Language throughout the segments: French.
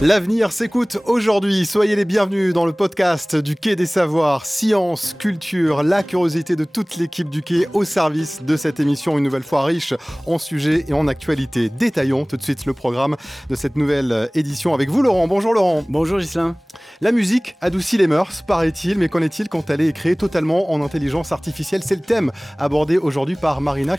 L'avenir s'écoute aujourd'hui. Soyez les bienvenus dans le podcast du Quai des Savoirs. Science, culture, la curiosité de toute l'équipe du Quai au service de cette émission, une nouvelle fois riche en sujets et en actualités. Détaillons tout de suite le programme de cette nouvelle édition avec vous, Laurent. Bonjour, Laurent. Bonjour, Gislain. La musique adoucit les mœurs, paraît-il, mais qu'en est-il quand elle est créée totalement en intelligence artificielle? C'est le thème abordé aujourd'hui par Marina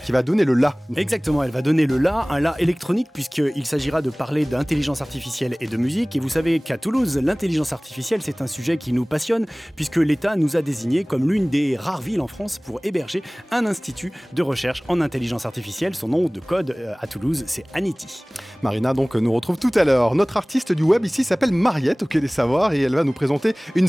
qui va donner le la. Exactement, elle va donner le la, un la électronique, puisqu'il s'agira de parler d'intelligence artificielle et de musique et vous savez qu'à Toulouse, l'intelligence artificielle, c'est un sujet qui nous passionne, puisque l'État nous a désigné comme l'une des rares villes en France pour héberger un institut de recherche en intelligence artificielle. Son nom de code euh, à Toulouse, c'est Anity. Marina donc nous retrouve tout à l'heure. Notre artiste du web ici s'appelle Mariette au Quai des Savoirs et elle va nous présenter une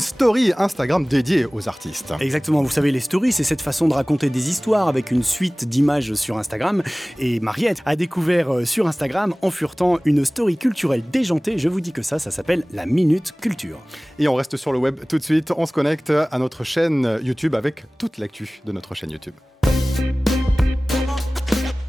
story Instagram dédiée aux artistes. Exactement, vous savez les stories, c'est cette façon de raconter des histoires avec une suite d'images sur Instagram et Mariette a découvert euh, sur Instagram en furetant une story culturelle déjantée, je vous dis que ça, ça s'appelle la Minute Culture. Et on reste sur le web tout de suite, on se connecte à notre chaîne YouTube avec toute l'actu de notre chaîne YouTube.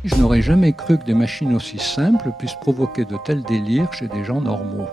Je n'aurais jamais cru que des machines aussi simples puissent provoquer de tels délires chez des gens normaux.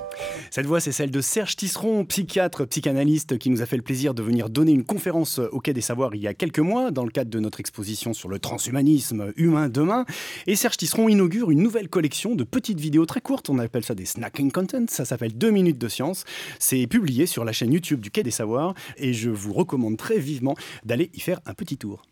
Cette voix, c'est celle de Serge Tisseron, psychiatre, psychanalyste, qui nous a fait le plaisir de venir donner une conférence au Quai des Savoirs il y a quelques mois, dans le cadre de notre exposition sur le transhumanisme humain demain. Et Serge Tisseron inaugure une nouvelle collection de petites vidéos très courtes, on appelle ça des snacking content, ça s'appelle 2 minutes de science. C'est publié sur la chaîne YouTube du Quai des Savoirs, et je vous recommande très vivement d'aller y faire un petit tour.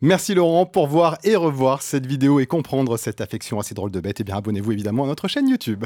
Merci Laurent pour voir et revoir cette vidéo et comprendre cette affection assez drôle de bête. Et eh bien abonnez-vous évidemment à notre chaîne YouTube.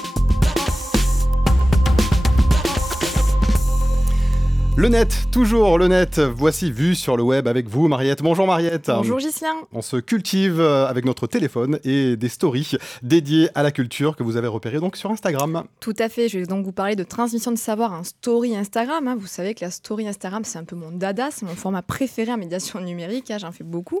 Le net, toujours le net. Voici vu sur le web avec vous, Mariette. Bonjour Mariette. Bonjour Gislien. On se cultive euh, avec notre téléphone et des stories dédiées à la culture que vous avez repérées donc sur Instagram. Tout à fait. Je vais donc vous parler de transmission de savoir en story Instagram. Hein. Vous savez que la story Instagram, c'est un peu mon dada, c'est mon format préféré en médiation numérique. Hein. J'en fais beaucoup.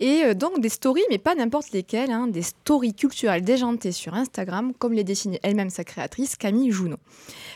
Et euh, donc des stories, mais pas n'importe lesquelles, hein. des stories culturelles déjantées sur Instagram, comme les dessine elle-même sa créatrice Camille Junot.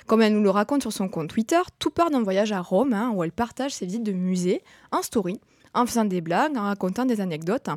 Comme elle nous le raconte sur son compte Twitter, tout part d'un voyage à Rome, hein, où elle partage ses visites de musée en story, en faisant des blagues, en racontant des anecdotes.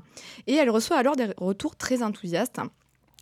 Et elle reçoit alors des retours très enthousiastes.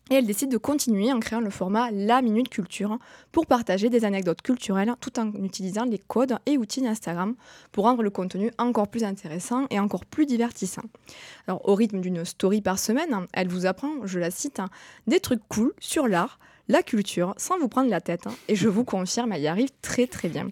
Et elle décide de continuer en créant le format La Minute Culture pour partager des anecdotes culturelles tout en utilisant les codes et outils d'Instagram pour rendre le contenu encore plus intéressant et encore plus divertissant. Alors au rythme d'une story par semaine, elle vous apprend, je la cite, des trucs cool sur l'art, la culture sans vous prendre la tête. Hein. et je vous confirme, elle y arrive très très bien.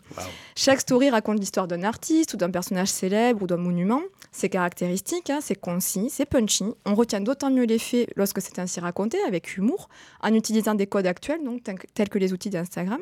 Chaque story raconte l'histoire d'un artiste ou d'un personnage célèbre ou d'un monument. C'est caractéristique, hein, c'est concis, c'est punchy. On retient d'autant mieux les faits lorsque c'est ainsi raconté, avec humour, en utilisant des codes actuels, donc tels que les outils d'Instagram.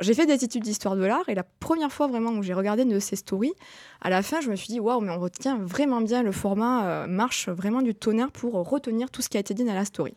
j'ai fait des études d'histoire de l'art et la première fois vraiment où j'ai regardé une de ces stories, à la fin, je me suis dit waouh, mais on retient vraiment bien le format, euh, marche vraiment du tonnerre pour retenir tout ce qui a été dit dans la story.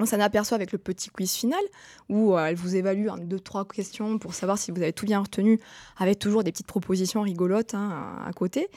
On s'en aperçoit avec le petit quiz final où euh, elle vous évalue en deux, trois questions pour savoir si vous avez tout bien retenu, avec toujours des petites propositions rigolotes hein, à côté.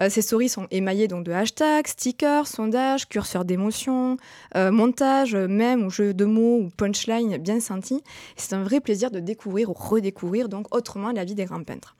Euh, ces stories sont émaillées donc de hashtags, stickers, sondages, curseurs d'émotions, euh, montage, même ou jeux de mots ou punchline bien senti. C'est un vrai plaisir de découvrir ou redécouvrir donc autrement la vie des grands peintres.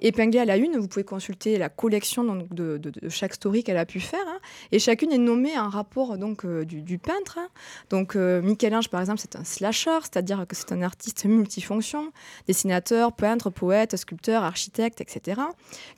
Épinglé à la une, vous pouvez consulter la collection donc, de, chaque story qu'elle a pu faire. Hein. et chacune est nommée un rapport donc, euh, du, peintre. Hein. Donc euh, Michel-Ange, par exemple, c'est un slasher, c'est-à-dire que c'est un artiste multifonction, dessinateur, peintre, poète, sculpteur, architecte, etc.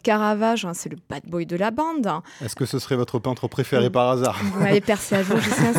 Caravage, hein, c'est le bad boy de la bande. Est-ce que ce serait votre peintre préféré par hasard? Vous m'avez percé à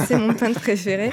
c'est mon peintre préféré.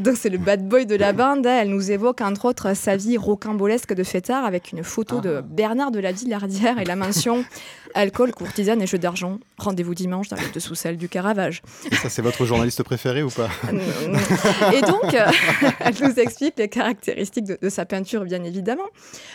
Donc c'est le bad boy de la bande. Elle nous évoque entre autres sa vie rocambolesque de fêtard avec une photo de ah. Bernard de la Lardière et la mention alcool, courtisane et jeu d'argent. Rendez-vous dimanche dans le dessous-salle du Caravage. Et ça, c'est votre journaliste préféré ou pas Et donc, euh, elle nous explique les caractéristiques de, sa peinture, bien évidemment.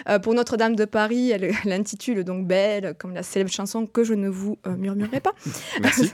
Euh, pour Notre-Dame de Paris, elle l'intitule donc Belle, comme la célèbre chanson que je ne vous euh, murmurerai pas. Merci.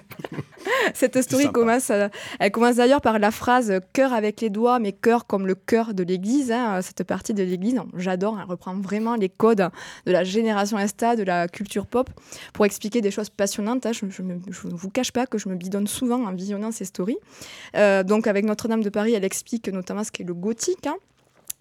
Cette story commence, elle commence d'ailleurs par la phrase cœur avec les doigts, mais cœur comme le cœur de l'Église. Hein, cette partie de l'Église, j'adore. Elle reprend vraiment les codes de la génération Insta, de la culture pop, pour expliquer des choses passionnantes. Hein. Je ne vous cache pas que je me bidonne souvent en visionnant ces stories. Euh, donc avec Notre-Dame de Paris, elle explique notamment ce qu'est le gothique. Hein.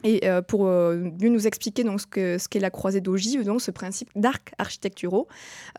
Et euh, pour euh, mieux nous expliquer donc, ce qu'est ce la croisée d'ogive, donc ce principe d'arcs architecturaux,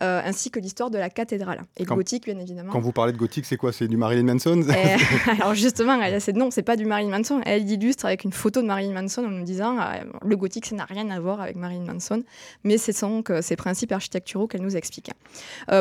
euh, ainsi que l'histoire de la cathédrale. Et Quand- le gothique, bien évidemment. Quand vous parlez de gothique, c'est quoi? C'est du Marilyn Manson? Euh, alors justement, elle, c'est, non, c'est pas du Marilyn Manson. Elle illustre avec une photo de Marilyn Manson en nous disant euh, le gothique, ça n'a rien à voir avec Marilyn Manson, mais ce sont que ces principes architecturaux qu'elle nous explique.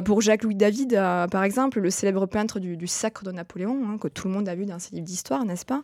Pour Jacques-Louis David, par exemple, le célèbre peintre du, du Sacre de Napoléon, hein, que tout le monde a vu dans ses livres d'histoire, n'est-ce pas?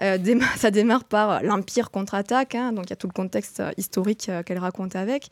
Déma- Ça démarre par l'Empire contre-attaque, hein, donc il y a tout le contexte euh, historique euh, qu'elle raconte avec,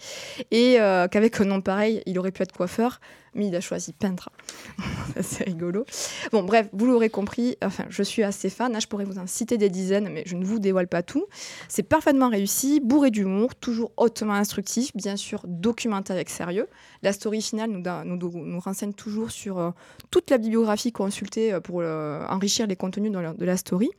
et euh, qu'avec un nom pareil, il aurait pu être coiffeur, mais il a choisi peintre. C'est rigolo. Bon, bref, vous l'aurez compris, enfin, je suis assez fan. Là, je pourrais vous en citer des dizaines, mais je ne vous dévoile pas tout. C'est parfaitement réussi, bourré d'humour, toujours hautement instructif, bien sûr documenté avec sérieux. La story finale nous, nous, nous renseigne toujours sur euh, toute la bibliographie consultée euh, pour euh, enrichir les contenus de la story.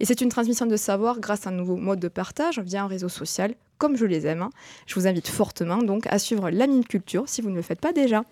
Et c'est une transmission de savoir grâce à un nouveau mode de partage via un réseau social, comme je les aime. hein. Je vous invite fortement donc à suivre la Mine Culture si vous ne le faites pas déjà.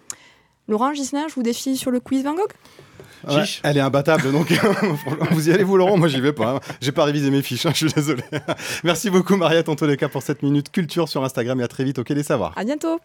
Laurent Gislain, je vous défie sur le quiz Van Gogh Ouais. Elle est imbattable, donc vous y allez vous Laurent, moi j'y vais pas. hein. J'ai pas révisé mes fiches, hein, je suis désolé. Merci beaucoup Mariette en tous les cas pour cette minute culture sur Instagram et à très vite au Quai des Savoirs. À bientôt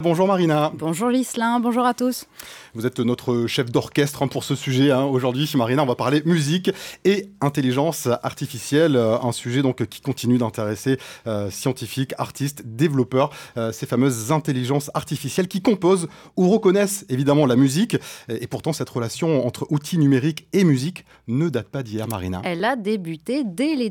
Bonjour Marina, Bonjour Lislin, bonjour à tous. vous êtes notre chef d'orchestre hein, pour ce sujet hein. aujourd'hui. Marina, on va parler musique et intelligence artificielle, euh, un sujet donc qui continue d'intéresser euh, scientifiques, artistes, développeurs, euh, ces fameuses intelligences artificielles qui composent ou reconnaissent évidemment la musique. Et, pourtant, cette relation entre outils numériques et musique ne date pas d'hier, Marina. Elle a débuté dès les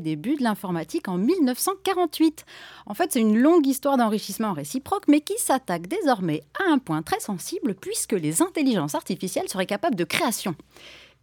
débuts de l'informatique en 1948. En fait, c'est une longue histoire d'enrichissement réciproque, mais qui s'attaque désormais à un point très sensible, puisque les intelligences artificielles seraient capables de création.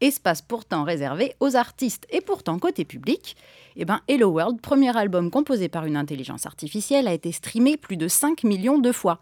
Espace pourtant réservé aux artistes et pourtant côté public, eh ben Hello World, premier album composé par une intelligence artificielle, a été streamé plus de 5 millions de fois.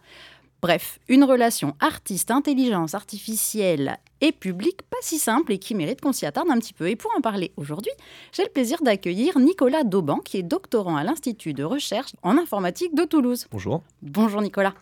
Bref, une relation artiste-intelligence artificielle et public pas si simple et qui mérite qu'on s'y attarde un petit peu. Et pour en parler aujourd'hui, j'ai le plaisir d'accueillir Nicolas Dauban, qui est doctorant à l'Institut de recherche en informatique de Toulouse. Bonjour. Bonjour Nicolas.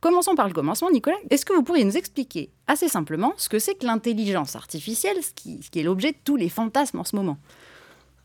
Commençons par le commencement. Nicolas, est-ce que vous pourriez nous expliquer assez simplement ce que c'est que l'intelligence artificielle, ce qui, ce qui est l'objet de tous les fantasmes en ce moment?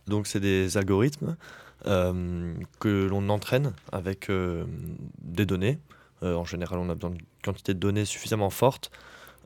Donc, c'est des algorithmes euh, que l'on entraîne avec euh, des données. Euh, en général, on a besoin d'une quantité de données suffisamment forte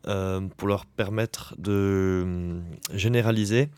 euh, pour leur permettre de euh, généraliser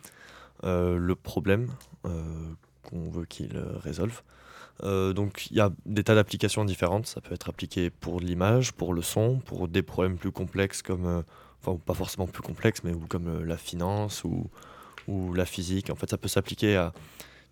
le problème qu'on veut qu'ils résolvent. Donc, il y a des tas d'applications différentes. Ça peut être appliqué pour l'image, pour le son, pour des problèmes plus complexes comme, enfin, pas forcément plus complexes, mais comme la finance ou, ou la physique. En fait, ça peut s'appliquer à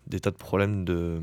des tas de problèmes de,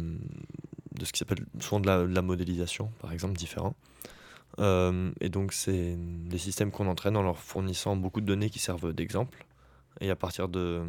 de ce qui s'appelle souvent de la, de la modélisation, par exemple, différents. Euh, et donc, c'est des systèmes qu'on entraîne en leur fournissant beaucoup de données qui servent d'exemple. Et à partir de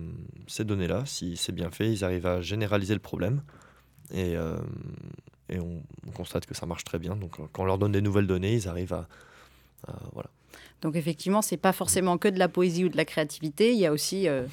ces données-là, si c'est bien fait, ils arrivent à généraliser le problème. Et, euh, on, on constate que ça marche très bien. Donc, quand on leur donne des nouvelles données, ils arrivent à. voilà. Donc effectivement, c'est pas forcément que de la poésie ou de la créativité, il y a aussi euh,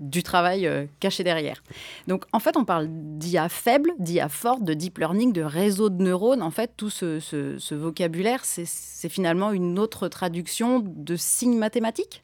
du travail euh, caché derrière. Donc en fait, on parle d'IA faible, d'IA forte, de deep learning, de réseau de neurones. En fait, tout ce, vocabulaire, c'est- finalement une autre traduction de signes mathématiques?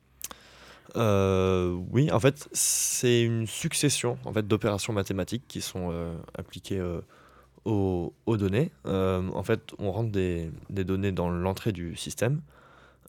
Euh, oui, en fait, c'est une succession en fait, d'opérations mathématiques qui sont euh, appliquées aux, données. En fait, on rentre des, données dans l'entrée du système.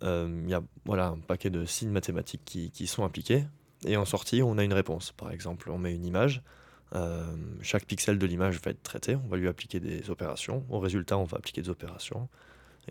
Il y a voilà, un paquet de signes mathématiques qui sont appliqués. Et en sortie, on a une réponse. Par exemple, on met une image. Euh, chaque pixel de l'image va être traité. On va lui appliquer des opérations. Au résultat, on va appliquer des opérations.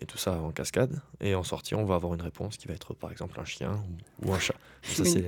Et tout ça en cascade. Et en sortie, on va avoir une réponse qui va être par exemple un chien ou, ou un chat. Ça, c'est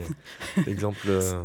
l'exemple euh,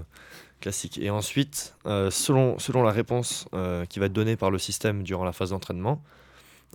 classique. Et ensuite, euh, selon, selon la réponse qui va être donnée par le système durant la phase d'entraînement,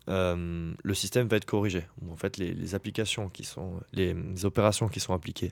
euh, le système va être corrigé. En fait, les, les applications qui sont, les, les opérations qui sont appliquées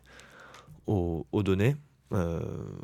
aux, données euh,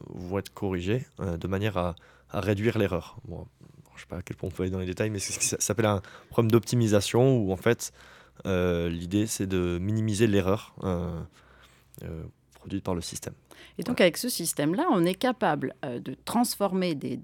vont être corrigées euh, de manière à, à réduire l'erreur. Bon, je ne sais pas à quel point on peut aller dans les détails, mais c'est ce qui s'appelle un problème d'optimisation où en fait euh, l'idée c'est de minimiser l'erreur produite par le système. Et donc avec ce système-là, on est capable de transformer des-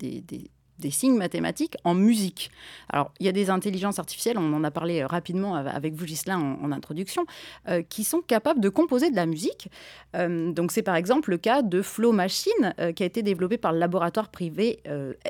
des signes mathématiques en musique. Alors, il y a des intelligences artificielles, on en a parlé euh, rapidement avec vous, Gislain, en, introduction, euh, qui sont capables de composer de la musique. Euh, donc, c'est par exemple le cas de Flow Machine, qui a été développé par le laboratoire privé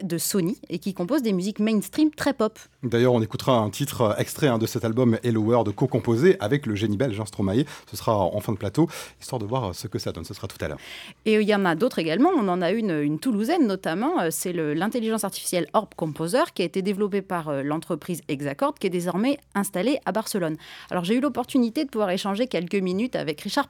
de Sony et qui compose des musiques mainstream très pop. D'ailleurs, on écoutera un titre extrait hein, de cet album Hello World co-composé avec le génie belge Jean Stromae. Ce sera en fin de plateau, histoire de voir ce que ça donne. Ce sera tout à l'heure. Et il y en a d'autres également. On en a une, une toulousaine notamment. C'est l'intelligence artificielle artificiel Orb Composer qui a été développé par euh, l'entreprise Hexacord qui est désormais installée à Barcelone. Alors j'ai eu l'opportunité de pouvoir échanger quelques minutes avec Richard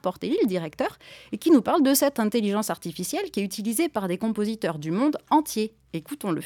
Portelli, le directeur, et qui nous parle de cette intelligence artificielle qui est utilisée par des compositeurs du monde entier. Écoutons-le.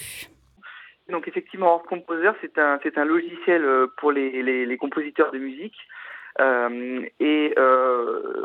Donc effectivement, Orb Composer, c'est un, logiciel euh, pour les, compositeurs de musique. Euh, et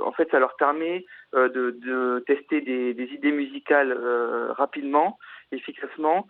en fait, ça leur permet de, tester des, des idées musicales rapidement, efficacement,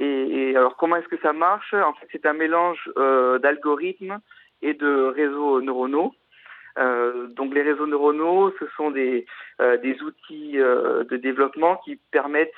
et, alors comment est-ce que ça marche? En fait, c'est un mélange euh, d'algorithmes et de réseaux neuronaux. Euh, donc les réseaux neuronaux, ce sont des, euh, outils de développement qui permettent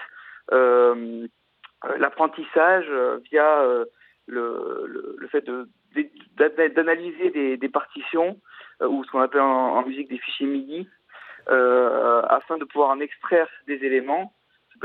l'apprentissage via le, fait d'analyser des, des, partitions ou ce qu'on appelle en, en, musique des fichiers MIDI afin de pouvoir en extraire des éléments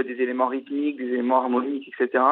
des éléments rythmiques, des éléments harmoniques, etc.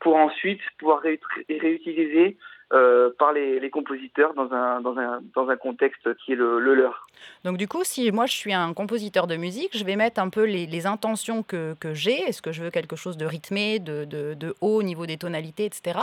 Pour ensuite pouvoir réutiliser euh, par les, compositeurs dans un, dans, un, dans un contexte qui est le, leur. Donc du coup, si moi je suis un compositeur de musique, je vais mettre un peu les, intentions que, que j'ai. Est-ce que je veux quelque chose de rythmé, de, de, de haut au niveau des tonalités, etc.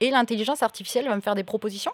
Et l'intelligence artificielle va me faire des propositions?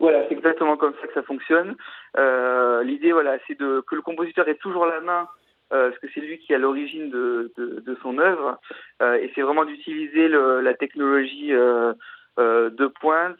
Voilà, c'est exactement comme ça que ça fonctionne. Euh, L'idée, voilà, c'est de que le compositeur ait toujours la main euh, parce que c'est lui qui est à l'origine de, de, de, son œuvre, euh, et c'est vraiment d'utiliser la technologie euh, de pointe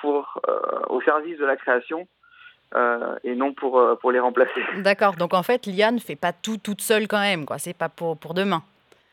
pour au service de la création. et non pour, pour les remplacer. D'accord, donc en fait l'IA ne fait pas tout toute seule quand même, quoi. c'est pas pour, pour demain.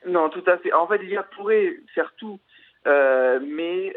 Non, tout à fait. En fait, l'IA pourrait faire tout, mais,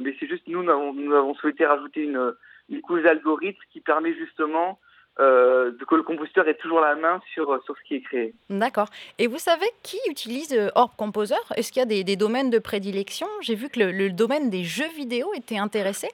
mais c'est juste nous, nous avons, nous avons souhaité rajouter une, une couche d'algorithme qui permet justement euh, que le compositeur ait toujours la main sur, sur ce qui est créé. D'accord. Et vous savez qui utilise euh, Orb Composer? Est-ce qu'il y a des, des, domaines de prédilection? J'ai vu que le, le, domaine des jeux vidéo était intéressé.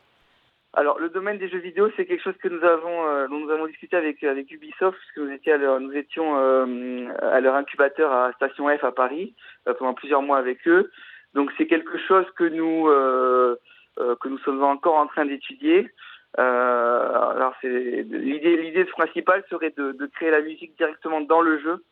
Alors, le domaine des jeux vidéo, c'est quelque chose que nous avons, euh, dont nous avons discuté avec, avec Ubisoft, puisque nous, étions à leur, nous étions euh, à leur incubateur à Station F à Paris euh, pendant plusieurs mois avec eux. Donc, c'est quelque chose que nous, euh, que nous sommes encore en train d'étudier. Euh, alors c'est l'idée, l'idée principale serait de, de, créer la musique directement dans le jeu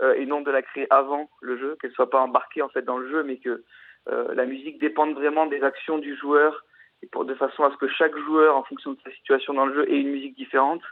euh, et non de la créer avant le jeu, qu'elle soit pas embarquée en fait dans le jeu, mais que euh, la musique dépende vraiment des actions du joueur et pour de façon à ce que chaque joueur, en fonction de sa situation dans le jeu, ait une musique différente.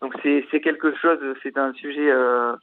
Donc c'est, c'est quelque chose, c'est un sujet euh,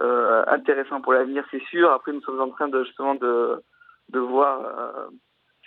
euh, intéressant pour l'avenir, c'est sûr. Après, nous sommes en train de justement de, de voir euh,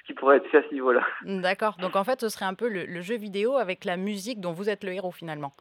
qui pourrait être fait à ce niveau-là. D'accord. Donc en fait, ce serait un peu le, le, jeu vidéo avec la musique dont vous êtes le héros finalement.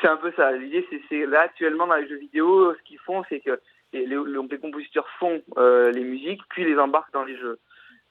C'est un peu ça. L'idée, c'est là actuellement dans les jeux vidéo, ce qu'ils font, c'est que les, les, les, compositeurs font euh, les musiques, puis les embarquent dans les jeux.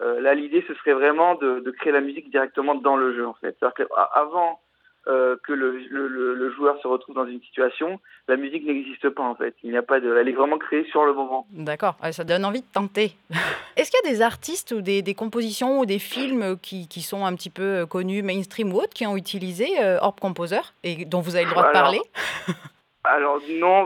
Euh, là, l'idée, ce serait vraiment de, de, créer la musique directement dans le jeu, en fait. C'est-à-dire qu'avant euh, que le, le, le, joueur se retrouve dans une situation, la musique n'existe pas en fait. Il n'y a pas de, elle est vraiment créée sur le moment. D'accord, ça donne envie de tenter. Est-ce qu'il y a des artistes ou des, des, compositions ou des films qui, qui, sont un petit peu euh, connus, mainstream ou autres, qui ont utilisé euh, Orb Composer et dont vous avez le droit de parler Alors non,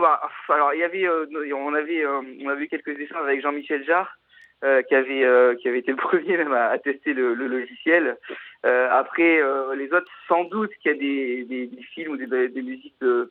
bah, alors il y avait, euh, on avait, on avait quelques échanges avec Jean-Michel Jarre. Euh, qui avait qui avait été le premier même à, à tester le, le logiciel. après les autres, sans doute qu'il y a des, des, des films ou des, des musiques de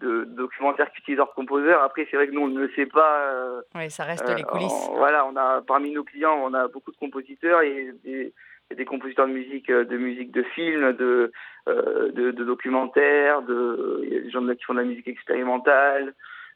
de, documentaires qui utilisent leur composeur. Après, c'est vrai que nous, on ne le sait pas. Euh, oui, ça reste euh, les coulisses. On, voilà, on a parmi nos clients, on a beaucoup de compositeurs et des, des compositeurs de musique, de musique de films, de, euh, de, de, documentaires, de, il y a des gens qui font de la musique expérimentale.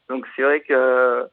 Donc, c'est vrai que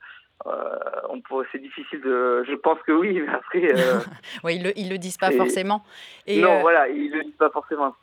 euh, c'est difficile de. Je pense que oui, mais après. Euh, oui, ils le, ils le disent pas forcément. Et, non, euh, voilà, ils le disent pas forcément.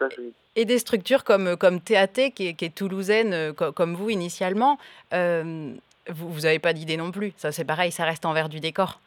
Et des structures comme comme TAT, qui est, qui est toulousaine, comme vous initialement, vous vous avez pas d'idée non plus. Ça, c'est pareil, ça reste envers du décor.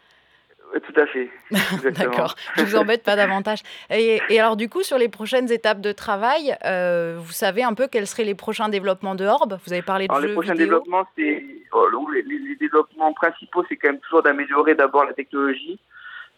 Tout à fait. D'accord, je vous embête pas davantage. Et, alors du coup, sur les prochaines étapes de travail, euh, vous savez un peu quels seraient les prochains développements de Orb? Vous avez parlé de alors, jeux Les prochains vidéo. développements, c'est oh, les, les, développements principaux, c'est quand même toujours d'améliorer d'abord la technologie,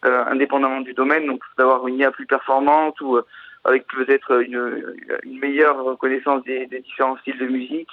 euh, indépendamment du domaine, donc d'avoir une IA plus performante ou euh, avec peut-être une, une, meilleure connaissance des, des, différents styles de musique.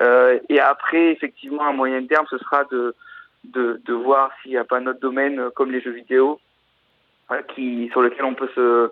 Euh, et après, effectivement, à moyen terme, ce sera de de, de voir s'il n'y a pas un autre domaine euh, comme les jeux vidéo qui, sur lequel on peut se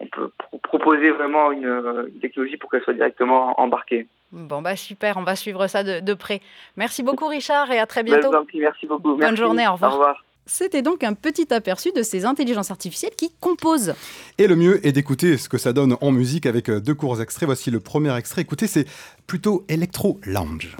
on peut proposer vraiment une, une technologie pour qu'elle soit directement embarquée. Bon bah super, on va suivre ça de, de, près. Merci beaucoup Richard et à très bientôt. Merci beaucoup. Bonne journée, au revoir. Au revoir. C'était donc un petit aperçu de ces intelligences artificielles qui composent. Et le mieux est d'écouter ce que ça donne en musique avec deux courts extraits. Voici le premier extrait. Écoutez, c'est plutôt électro lounge.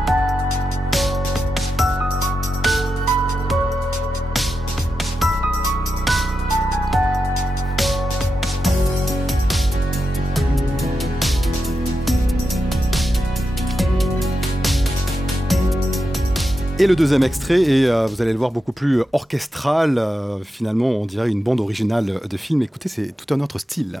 Et le deuxième extrait est, euh, vous allez le voir, beaucoup plus orchestral. Euh, finalement, on dirait une bande originale de film. Écoutez, c'est tout un autre style.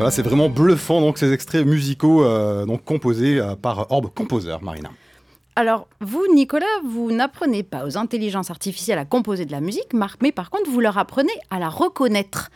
Voilà, c'est vraiment bluffant donc ces extraits musicaux euh, donc composés euh, par Orb Composer, Marina. Alors, vous, Nicolas, vous n'apprenez pas aux intelligences artificielles à composer de la musique, mais par contre, vous leur apprenez à la reconnaître.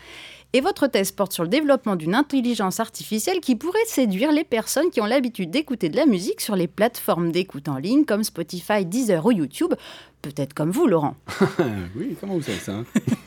Et votre thèse porte sur le développement d'une intelligence artificielle qui pourrait séduire les personnes qui ont l'habitude d'écouter de la musique sur les plateformes d'écoute en ligne comme Spotify, Deezer ou YouTube. Peut-être comme vous, Laurent. oui, comment vous savez ça hein?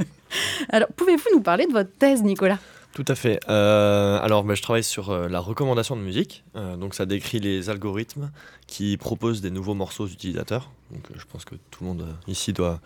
Alors, pouvez-vous nous parler de votre thèse, Nicolas? Tout à fait. Euh, alors, bah, je travaille sur euh, la recommandation de musique. Euh, donc, ça décrit les algorithmes qui proposent des nouveaux morceaux aux utilisateurs. Donc, je pense que tout le monde ici doit,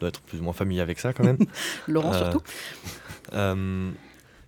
doit être plus ou moins familier avec ça quand même. Laurent surtout.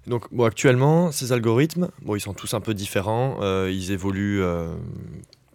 donc, bon, actuellement, ces algorithmes, bon, ils sont tous un peu différents. ils évoluent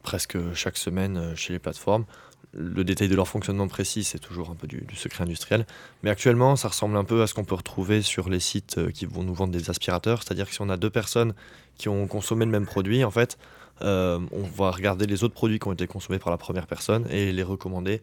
presque chaque semaine chez les plateformes le détail de leur fonctionnement précis, c'est toujours un peu du, du, secret industriel. Mais actuellement, ça ressemble un peu à ce qu'on peut retrouver sur les sites euh, qui vont nous vendre des aspirateurs. C'est-à-dire que si on a deux personnes qui ont consommé le même produit, en fait, euh, on va regarder les autres produits qui ont été consommés par la première personne et les recommander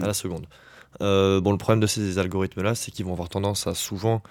à la seconde. Euh, bon, le problème de ces algorithmes-là, c'est qu'ils vont avoir tendance à souvent,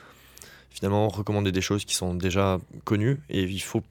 finalement, recommander des choses qui sont déjà connues. Et il faut,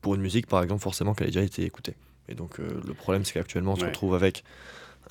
pour une musique, par exemple, forcément qu'elle ait déjà été écoutée. Et donc, le problème, c'est qu'actuellement, on se retrouve avec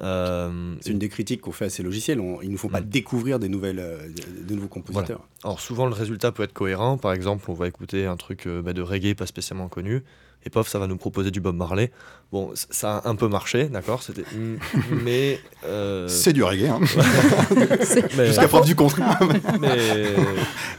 euh, C'est une des critiques qu'on fait à ces logiciels. On- ils ne nous font pas Mm. découvrir des, nouvelles, euh, de nouveaux compositeurs. Alors souvent le résultat peut être cohérent. Par exemple, on va écouter un truc euh, bah, de reggae pas spécialement connu. Et pof, ça va nous proposer du Bob Marley. Bon, ça a un peu marché, d'accord Mais... euh, C'est du reggae, hein. mais, jusqu'à preuve du contraire. mais,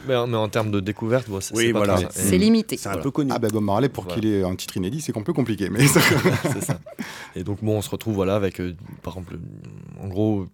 mais en- mais en termes de découverte, bon, c'est Oui, voilà. C'est limité. C'est un Voilà. peu connu. ah ben Bob Marley, pour Voilà. qu'il ait un titre inédit, c'est un peu compliqué. Mais c'est ça. Et donc, bon, on se retrouve voilà, avec, euh, par exemple, en gros,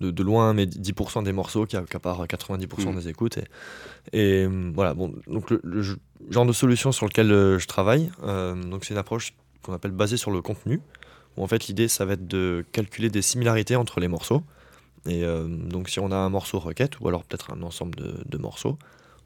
de, de loin, mais 10% des morceaux qui accaparent 90% Mm. des écoutes. Et, et, euh, voilà, bon, donc le, le ge- genre de solution sur lequel euh, je travaille, euh, donc c'est une approche qu'on appelle basée sur le contenu, où en fait l'idée, ça va être de calculer des similarités entre les morceaux. Et euh, donc, si on a un morceau requête, ou alors peut-être un ensemble de, de morceaux,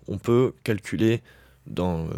on peut calculer dans euh,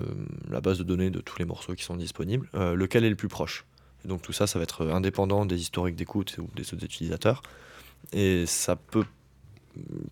la base de données de tous les morceaux qui sont disponibles, euh, lequel est le plus proche. Et donc tout ça, ça va être euh, indépendant des historiques d'écoute ou des autres utilisateurs. Et ça peut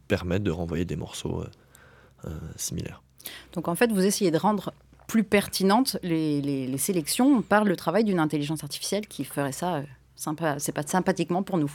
permettre de renvoyer des morceaux euh, euh, similaires. Donc en fait, vous essayez de rendre plus pertinentes les, les- les sélections par le travail d'une intelligence artificielle qui ferait ça euh, sympa, c'est pas sympathiquement pour nous.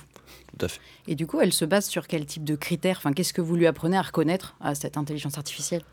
Tout à fait. Et du coup, elle se base sur quel type de critères? Enfin, qu'est-ce que vous lui apprenez à reconnaître à cette intelligence artificielle?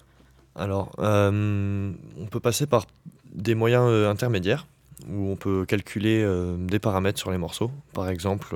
Alors, euh, on peut passer par des moyens euh, intermédiaires où on peut calculer euh, des paramètres sur les morceaux. Par exemple,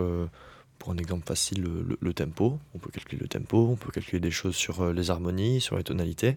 pour un exemple facile, le, tempo. On peut calculer le tempo, on peut calculer des choses sur euh, les harmonies, sur les tonalités,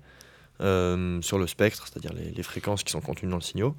euh, sur le spectre, c'est-à-dire les, fréquences qui sont contenues dans le signal.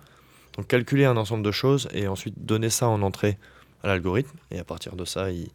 Donc calculer un ensemble de choses et ensuite donner ça en entrée à l'algorithme. Et à partir de ça, il,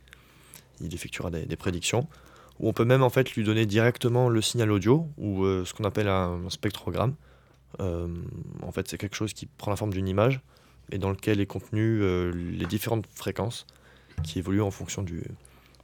effectuera des, prédictions. où on peut même en fait lui donner directement le signal audio ou euh, ce qu'on appelle un, spectrogramme. En fait, c'est quelque chose qui prend la forme d'une image et dans lequel est contenu les différentes fréquences qui évoluent en fonction du,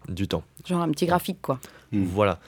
du temps. Genre un petit graphique, quoi. Hmm. Voilà.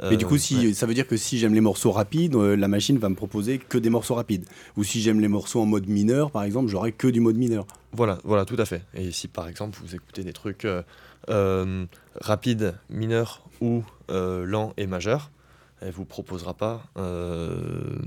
Mais du Euh, coup, si, ça veut dire que si j'aime les morceaux rapides, euh, la machine va me proposer que des morceaux rapides. Ou si j'aime les morceaux en mode mineur, par exemple, j'aurai que du mode mineur. Voilà, voilà, tout à fait. Et si par exemple vous écoutez des trucs euh, euh, rapides, mineurs ou euh, lents et majeurs, elle vous proposera pas euh,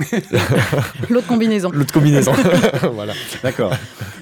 L'autre combinaison. l'autre combinaison. voilà. D'accord.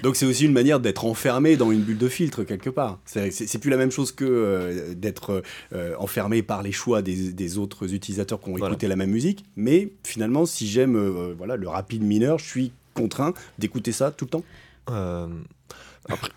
Donc c'est aussi une manière d'être enfermé dans une bulle de filtre quelque part. C'est plus la même chose que euh, d'être euh, enfermé par les choix des, des autres utilisateurs qui ont Voilà. écouté la même musique. Mais finalement, si j'aime euh, voilà, le rapide mineur, je suis contraint d'écouter ça tout le temps. Euh, après,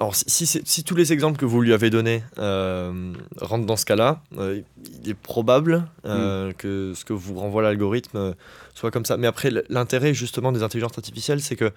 alors si, si, c'est- si tous les exemples que vous lui avez donnés euh, rentrent dans ce cas-là, euh, il est probable euh, que ce que vous renvoie l'algorithme euh, soit comme ça. Mais après, l'intérêt justement des intelligences artificielles, c'est que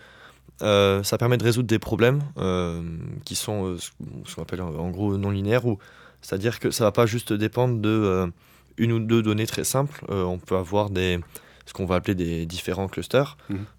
ça permet de résoudre des problèmes qui sont ce qu'on appelle en gros non linéaires, ou c'est-à-dire que ça va pas juste dépendre de une ou deux données très simples. On peut avoir des ce qu'on va appeler des différents clusters.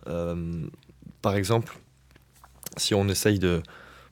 Euh, par exemple, si on essaye de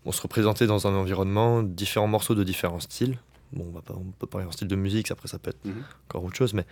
on se représenter dans un environnement différents morceaux de différents styles. Bon, on, va pas, on peut parler en style de musique, après ça peut être Mhm. encore autre chose, mais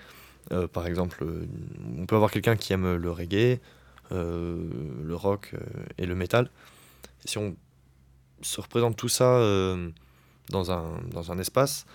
euh, par exemple, euh, on peut avoir quelqu'un qui aime le reggae, euh, le rock et le métal. Et si on se représente tout ça dans, un, dans un espace,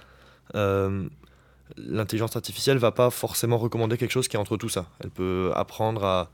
l'intelligence artificielle va pas forcément recommander quelque chose qui est entre tout ça. Elle peut apprendre à,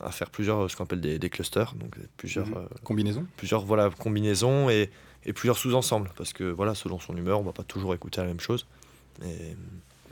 à faire plusieurs, ce qu'on appelle des, des clusters, donc plusieurs, Mhm. euh, Combinaison plusieurs voilà, combinaisons et, et plusieurs sous-ensembles. Parce que voilà, selon son humeur, on va pas toujours écouter la même chose. Et,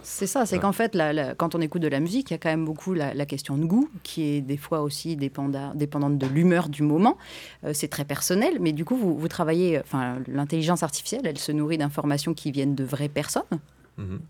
C'est ça, c'est Ouais. qu'en fait, la- la- quand on écoute de la musique, il y a quand même beaucoup la, la question de goût, qui est des fois aussi dépenda- dépendante de l'humeur du moment. Euh, c'est très personnel, mais du coup, vous, vous travaillez, enfin, l'intelligence artificielle, elle se nourrit d'informations qui viennent de vraies personnes. Mhm.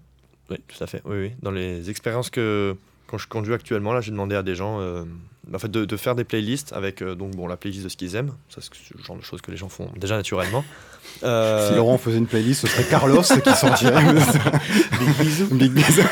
Oui, tout à fait. Oui, oui. Dans les expériences que quand je conduis actuellement, là, j'ai demandé à des gens euh, en fait, de, de faire des playlists avec euh, donc, bon, la playlist de ce qu'ils aiment. Ça, c'est le genre de choses que les gens font déjà naturellement. Euh, Si Laurent faisait une playlist, ce serait Carlos qui sortirait. Big bisous. Big bisous.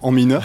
en mineur.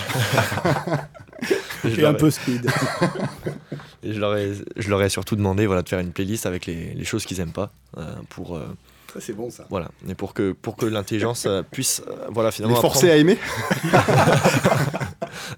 et je Et un peu speed. et je leur ai, je leur ai surtout demandé voilà, de faire une playlist avec les, les choses qu'ils aiment pas euh, pour, euh, Ça, c'est bon ça. voilà, et pour que, pour que l'intelligence euh, puisse euh, voilà, Les finalement forcer à aimer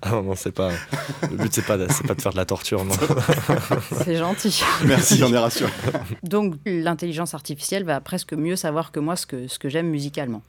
Ah non, non, c'est pas. Le but, c'est pas, de- c'est pas de faire de la torture, non. C'est gentil. Merci, on est rassuré. Donc, l'intelligence artificielle va presque mieux savoir que moi ce que, ce que j'aime musicalement.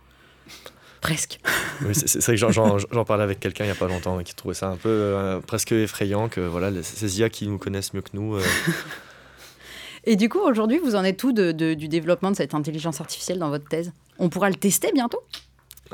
Presque. Oui, c'est c'est vrai que j'en- j'en j'en parlais avec quelqu'un il y a pas longtemps qui trouvait ça un peu euh, presque effrayant que voilà, les- ces IA qui nous connaissent mieux que nous. euh, Et du coup, aujourd'hui, vous en êtes où de- de- du développement de cette intelligence artificielle dans votre thèse? On pourra le tester bientôt?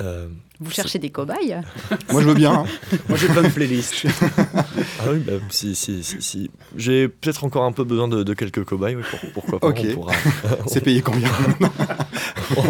Euh, Vous cherchez des cobayes? Moi, je veux bien. hein. Moi, j'ai plein de playlists. ah oui, bah, si, si, si, si. J'ai peut-être encore un peu besoin de, de quelques cobayes, oui, pour- pourquoi pas. Ok. On, pourra- C'est payé combien?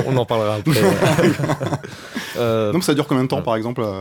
On en parlera après. Euh, Donc, ça dure combien de temps, Ouais. par exemple, euh,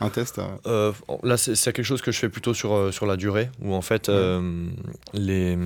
un test euh? Euh, là, c'est quelque chose que je fais plutôt sur, euh, sur la durée, où en fait, euh, les, c'est-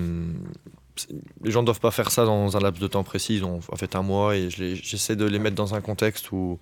les gens ne doivent pas faire ça dans un laps de temps précis. Ils ont en fait un mois et j'essaie de les mettre dans un contexte où,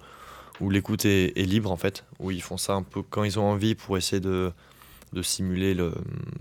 où l'écoute est, est libre, en fait, où ils font ça un peu quand ils ont envie pour essayer de, de simuler le,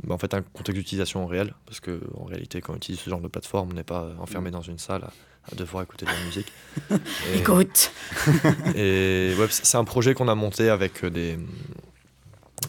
bah, en fait, un contexte d'utilisation réel. Parce qu'en réalité, quand on utilise ce genre de plateforme, on n'est pas enfermé dans une salle à, à devoir écouter de la musique. Et- Écoute et ouais, c'est un projet qu'on a monté avec euh, des,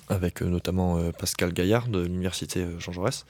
avec euh, notamment euh, Pascal Gaillard de l'université Jean Jaurès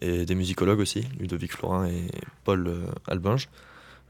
et des musicologues aussi, Ludovic Florin et Paul euh, Albinge,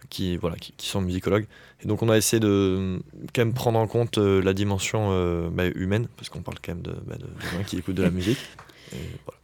qui voilà, qui, qui sont musicologues. Et donc on a essayé de quand même prendre en compte euh, la dimension euh, bah, humaine, parce qu'on parle quand même de, bah, de, de gens qui écoutent de la musique. Et voilà.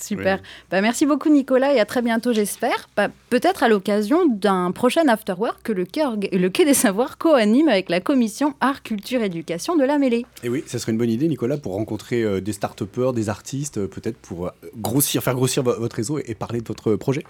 Super. Bah, merci beaucoup Nicolas et à très bientôt j'espère. Bah, Peut-être à l'occasion d'un prochain afterwork que le Quai, Orga- le Quai des Savoirs co-anime avec la commission Art, Culture, Éducation de la Mêlée. Et oui, ça serait une bonne idée, Nicolas, pour rencontrer euh, des start-upers, des artistes, euh, peut-être pour euh, grossir, faire grossir vo- votre réseau et, et parler de votre projet.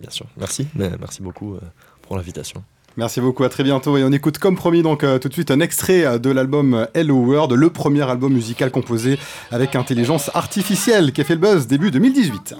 Bien sûr. Merci. Mais merci beaucoup euh, pour l'invitation. Merci beaucoup, à très bientôt. Et on écoute comme promis donc euh, tout de suite un extrait euh, de l'album euh, Hello World, le premier album musical composé avec intelligence artificielle qui a fait le buzz début 2018.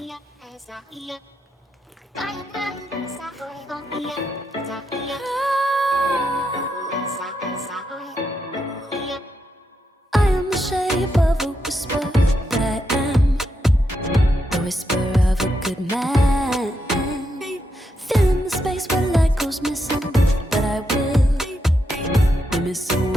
this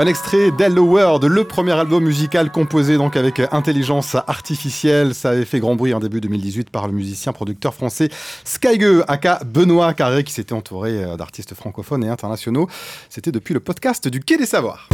Un extrait d'Hello World, le premier album musical composé donc avec intelligence artificielle. Ça avait fait grand bruit en début 2018 par le musicien producteur français Skygue, aka Benoît Carré, qui s'était entouré euh, d'artistes francophones et internationaux. C'était depuis le podcast du Quai des Savoirs.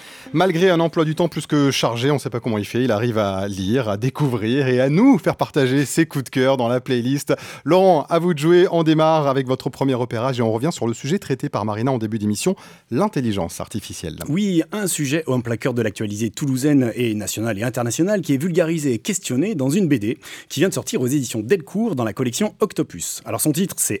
Malgré un emploi du temps plus que chargé, on ne sait pas comment il fait, il arrive à lire, à découvrir et à nous faire partager ses coups de cœur dans la playlist. Laurent, à vous de jouer. On démarre avec votre premier repérage et on revient sur le sujet traité par Marina en début d'émission, l'intelligence artificielle. Oui, un sujet en plein cœur de l'actualité toulousaine et nationale et internationale qui est vulgarisé et questionné dans une BD qui vient de sortir aux éditions Delcourt dans la collection Octopus. Alors son titre, c'est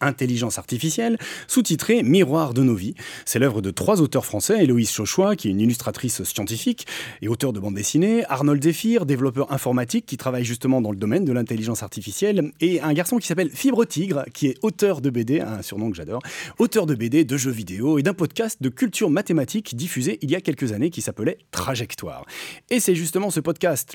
Intelligence artificielle, sous-titré Miroir de nos vies. C'est l'œuvre de trois auteurs français, Héloïse Chauchois, qui est une illustratrice scientifique et auteur de bande dessinée, Arnold Zephyr, développeur informatique qui travaille justement dans le domaine de l'intelligence artificielle, et un garçon qui s'appelle Fibre Tigre, qui est auteur de BD, un surnom que j'adore, auteur de BD, de jeux vidéo et d'un podcast de culture mathématique diffusé il y a quelques années qui s'appelait Trajectoire. Et c'est justement ce podcast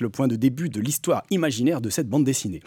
le point de début de l'histoire imaginaire de cette bande dessinée.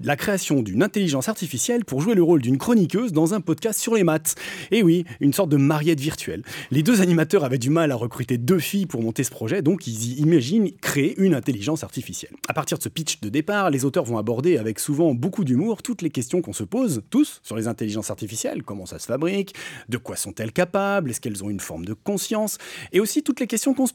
La création d'une intelligence artificielle pour jouer le rôle d'une chroniqueuse dans un podcast sur les maths. Et oui, une sorte de mariette virtuelle. Les deux animateurs avaient du mal à recruter deux filles pour monter ce projet, donc ils imaginent créer une intelligence artificielle. À partir de ce pitch de départ, les auteurs vont aborder avec souvent beaucoup d'humour toutes les questions qu'on se pose, tous, sur les intelligences artificielles, comment ça se fabrique, de quoi sont-elles capables, est-ce qu'elles ont une forme de conscience, et aussi toutes les questions qu'on se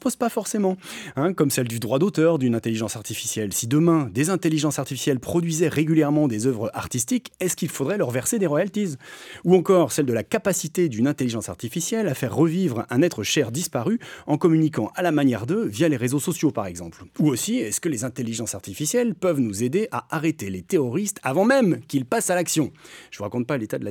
pose pas forcément, hein, comme celle du droit d'auteur d'une intelligence artificielle. Si demain, des intelligences artificielles produisaient régulièrement des œuvres artistiques, est-ce qu'il faudrait leur verser des royalties? Ou encore celle de la capacité d'une intelligence artificielle à faire revivre un être cher disparu en communiquant à la manière d'eux via les réseaux sociaux par exemple. Ou aussi, est-ce que les intelligences artificielles peuvent nous aider à arrêter les terroristes avant même qu'ils passent à l'action? Je vous raconte pas l'état de la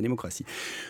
démocratie.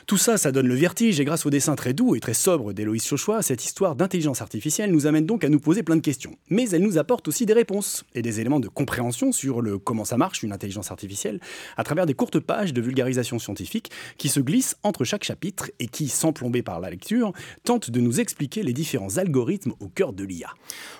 Tout ça, ça donne le vertige et grâce au dessin très doux et très sobre d'Héloïse Chauchois, cette histoire d'intelligence artificielle nous amène donc à nous poser plein de questions. Mais elle nous apporte aussi des réponses et des éléments de compréhension sur le comment ça marche une intelligence artificielle à travers des courtes pages de vulgarisation scientifique qui se glissent entre chaque chapitre et qui, sans plomber par la lecture, tentent de nous expliquer les différents algorithmes au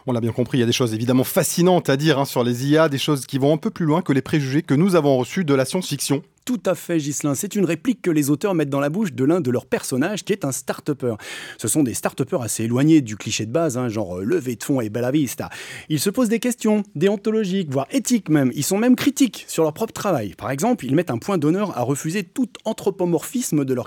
On l'a bien compris, il y a des choses évidemment fascinantes à dire hein, sur les IA, des choses qui vont un peu plus loin que les préjugés que nous avons reçus de la science-fiction. Tout à fait, Ghislain. C'est une réplique que les auteurs mettent dans la bouche de l'un de leurs personnages, qui est un start-upper. Ce sont des start-uppers assez éloignés du cliché de base, hein, genre euh, levée de fonds et bella vista. Ils se posent des questions, déontologiques, voire éthiques même. Ils sont même critiques sur leur propre travail. Par exemple, ils mettent un point d'honneur à refuser tout anthropomorphisme de leur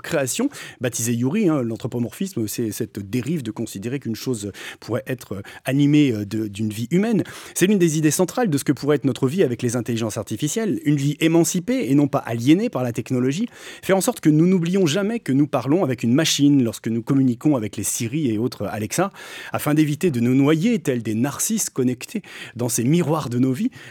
création. Baptisé Yuri, hein, l'anthropomorphisme, c'est cette dérive de considérer qu'une chose pourrait être euh, animée euh, d'une vie humaine. C'est l'une des idées centrales de ce que pourrait être notre vie avec les intelligences artificielles. Une vie émancipée et non pas par la technologie, fait en sorte que nous n'oublions jamais que nous parlons avec une machine lorsque nous communiquons avec les Siri et autres Alexa, afin d'éviter de nous noyer tels des narcisses connectés dans ces miroirs de nos vies,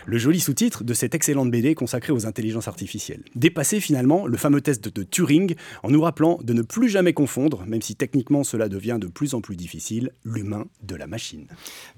le joli sous-titre de cette excellente BD consacrée aux intelligences artificielles. Dépasser finalement le fameux test de Turing en nous rappelant de ne plus jamais confondre, même si techniquement cela devient de plus en plus difficile, l'humain de la machine.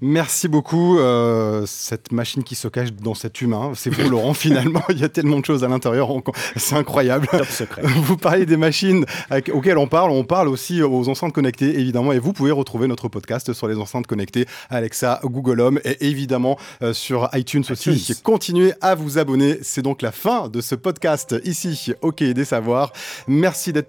Merci beaucoup, euh, cette machine qui se cache dans cet humain. C'est vous, Laurent, finalement. Il y a tellement de choses à l'intérieur. On, C'est incroyable. Top secret. Vous parlez des machines auxquelles on parle, on parle aussi aux enceintes connectées, évidemment, et vous pouvez retrouver notre podcast sur les enceintes connectées, Alexa, Google Home, et évidemment euh, sur iTunes aussi. iTunes. Continuez à vous abonner. C'est donc la fin de ce podcast ici, OK des Savoirs. Merci d'être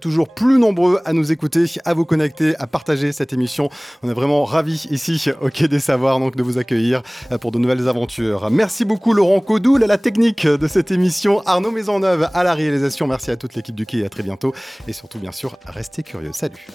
toujours plus nombreux à nous écouter, à vous connecter, à partager cette émission. On est vraiment ravis ici, OK des Savoirs, donc de vous accueillir euh, pour de nouvelles aventures. Merci beaucoup Laurent Codoul à la technique de cette émission, Arnaud Maisonneuve à la réalisation. Merci à toute l'équipe du Quai et à très bientôt. Et surtout, bien sûr, restez curieux. Salut